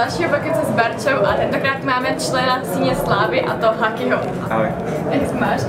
dalšího pokryce s Barčou a tentokrát máme člena síně Slávy a to Hakyho. Ahoj. Jak máš?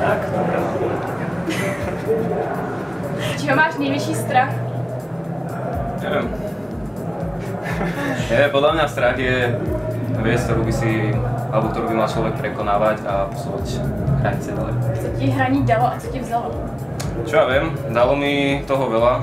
Tak, Čeho máš největší strach? neviem. Nie, podľa mňa strach je vec, ktorú by si, alebo ktorú by mal človek prekonávať a posúvať hranice ďalej. Co ti hraní dalo a co ti vzalo? Čo ja viem, dalo mi toho veľa,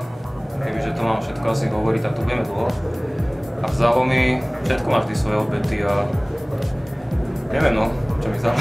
kebyže to mám všetko asi hovoriť, tak tu budeme dlho. A vzalo mi, všetko má vždy svoje obety a neviem no, čo mi vzalo.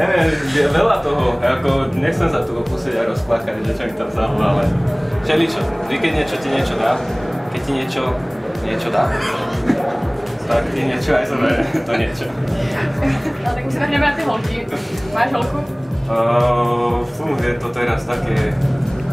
neviem, je veľa toho, ako nechcem sa tu opustiť a rozplakať, že čo mi tam vzalo, ale všeličo, vždy keď niečo ti niečo dá, keď ti niečo, niečo dá, tak ti niečo aj zoberie, to niečo. No tak se vrhneme na holky. Máš holku? Uh, fú, je to teraz také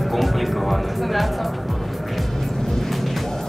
komplikované.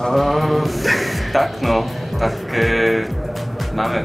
Uh, tak no, tak e, máme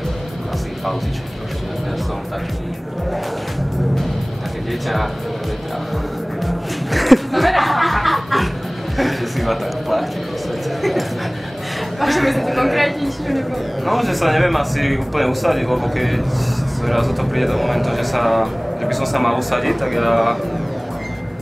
asi pauzičku trošku. Ja som taký, také dieťa vetra, že si ma tak pláti po svete. máš myslet konkrétnějšího nebo? No, že sa neviem asi úplne usadiť, lebo keď zrazu to príde do momentu, že, sa, že by som sa mal usadiť, tak ja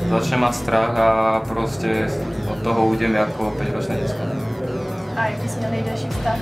začnem mať strach a proste od toho ujdem ako 5-ročné detsko. A jaký jsi měl nejdelší vztah?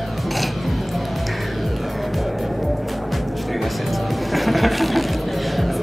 4 mesiace.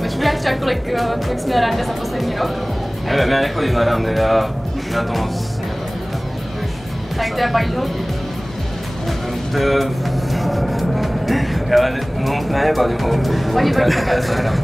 Počítáš třeba kolik, eh, kolik jsi měl rande za poslední rok? Neviem, ja nechodím na rande, ja na to moc neviem. Tak to je bavíš holky? To... Ja, ne, no, ja nebavím ho. Oni sa hrám.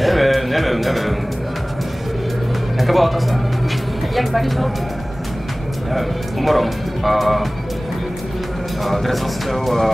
Neviem, neviem, neviem. Jaká bola otázka? Jak holky? Neviem, humorom a, a drzosťou a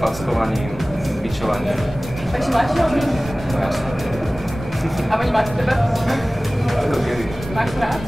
fackovaním, bičovaním. Takže máš holky? No jasné. A oni máte tebe? Ako kedy? Máš rád?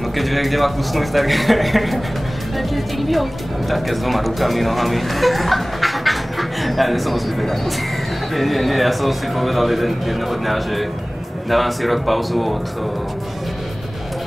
No keď vie, kde má kusnúť, tak Takže ti líbí holky. také s dvoma rukami, nohami. Ja nie som vyberal. Nie, nie, nie, ja som si povedal jeden, jedného dňa, že dávam si rok pauzu od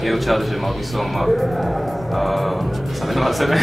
dievčat, že mal by som uh, sa venovať sebe.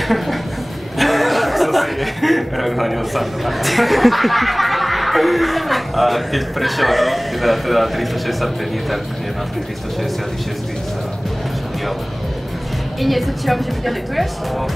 som si rok honil sám doma. A keď prešiel rok, teda, teda 365 dní, tak hneď na ten 366 sa čo dialo. Je něco, čeho v životě lituješ? No,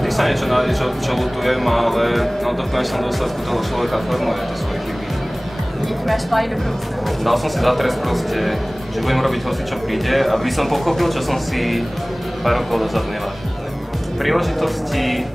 Vždy sa niečo nájde, čo, čo lutujem, ale no to v konečnom dôsledku toho človeka formuje tie svoje chyby. Jaký máš plány do budoucna? Dal som si za trest proste, že budem robiť hoci čo príde, aby som pochopil, čo som si pár rokov dozadu nevážil. Príležitosti,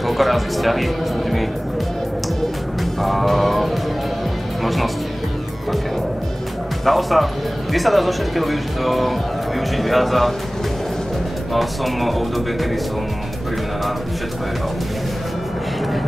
koľko razy vzťahy s ľuďmi a možnosti. Také. Dalo sa, vždy sa dá zo všetkého využiť, to, využiť viac a mal som obdobie, kedy som prvý na všetko jebal.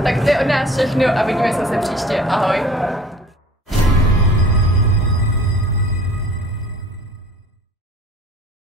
Tak to je od nás všechno a vidíme se příště. Ahoj.